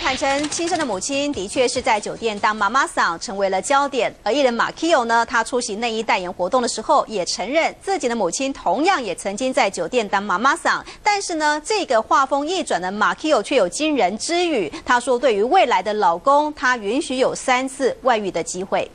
坦诚，亲生的母亲的确是在酒店当妈妈桑，成为了焦点。而艺人马 Kio 呢，他出席内衣代言活动的时候，也承认自己的母亲同样也曾经在酒店当妈妈桑。但是呢，这个画风一转的马 Kio 却有惊人之语，他说对于未来的老公，他允许有三次外遇的机会。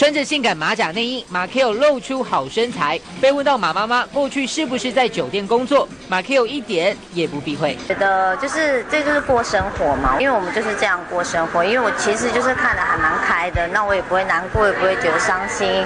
穿着性感马甲内衣，马 Q 露出好身材。被问到马妈妈过去是不是在酒店工作，马 Q 一点也不避讳，觉得就是这就是过生活嘛，因为我们就是这样过生活。因为我其实就是看得还蛮开的，那我也不会难过，也不会觉得伤心。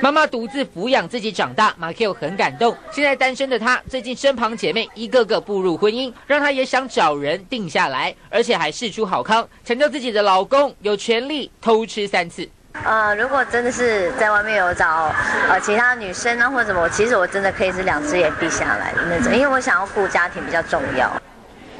妈妈独自抚养自己长大，马 Q 很感动。现在单身的她，最近身旁姐妹一个个步入婚姻，让她也想找人定下来，而且还试出好康，强调自己的老公有权利偷吃三次。呃，如果真的是在外面有找呃其他女生啊或者什么，其实我真的可以是两只眼闭下来的那种，因为我想要顾家庭比较重要。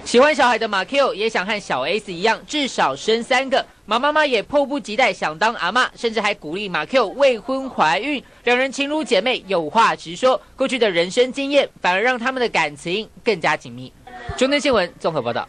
喜欢小孩的马 Q 也想和小 S 一样，至少生三个。马妈妈也迫不及待想当阿妈，甚至还鼓励马 Q 未婚怀孕。两人情如姐妹，有话直说。过去的人生经验反而让他们的感情更加紧密。中天新闻综合报道。